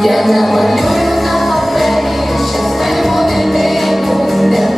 Я намалюю на папері щасливу дитину, де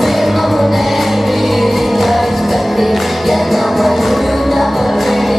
в небі літають птахи. Я намалюю на папері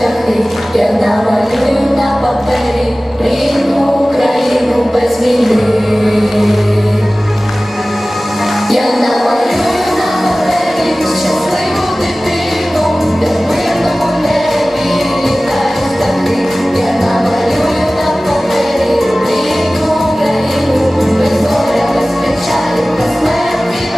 літають птахи. Я намалюю на папері